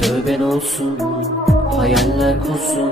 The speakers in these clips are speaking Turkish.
Tövben olsun hayaller kursun.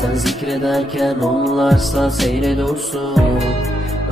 Sen zikrederken onlarsa seyredursun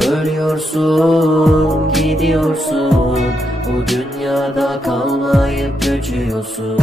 Ölüyorsun gidiyorsun. Bu dünyada kalmayıp göçüyorsun.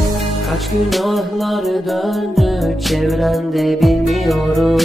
Kaç günahlar döndü çevrende bilmiyorum.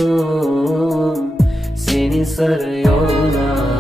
Seni sarıyorlar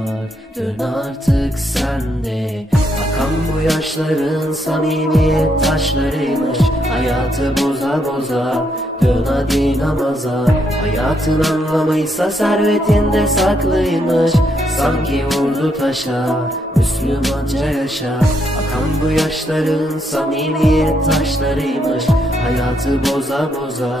artık sen de Akan bu yaşların samimiyet taşlarıymış Hayatı boza boza Dön hadi namaza. Hayatın anlamıysa servetinde saklıymış. Sanki vurdu taşa Müslümanca yaşa. Akan bu yaşların samimiyet taşlarıymış. Hayatı boza boza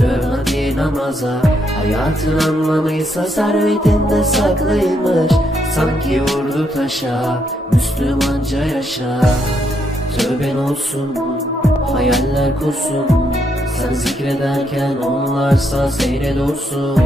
Dön hadi namaza. Hayatın anlamıysa servetinde saklıymış. Sanki vurdu taşa Müslümanca yaşa. Tövben olsun Hayaller kursun. Sen zikrederken onlarsa seyredursun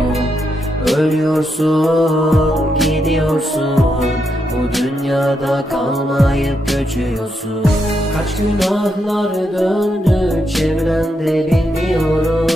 Ölüyorsun Gidiyorsun. Bu dünyada kalmayıp göçüyorsun. Kaç günahlar döndü Çevrende bilmiyorum.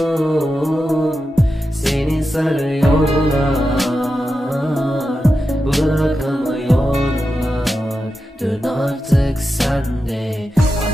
Seni sarıyorlar Bırakamıyorlar. Dön artık sen de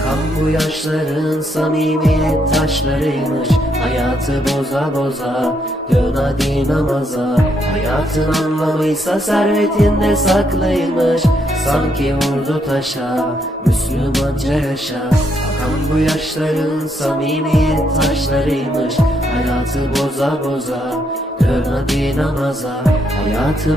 Akan bu yaşların samimiyet taşlarıymış. Hayatı boza boza Dön hadi namaza. Hayatın anlamıysa servetinde saklıymış. Sanki vurdu taşa Müslümanca yaşa. Akan bu yaşların samimiyet taşlarıymış. Hayatı boza boza Dön hadi namaza. Hayatın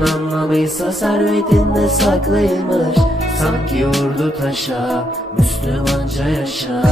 anlamıysa servetinde saklıymış Sanki vurdu taşa Müslümanca yaşa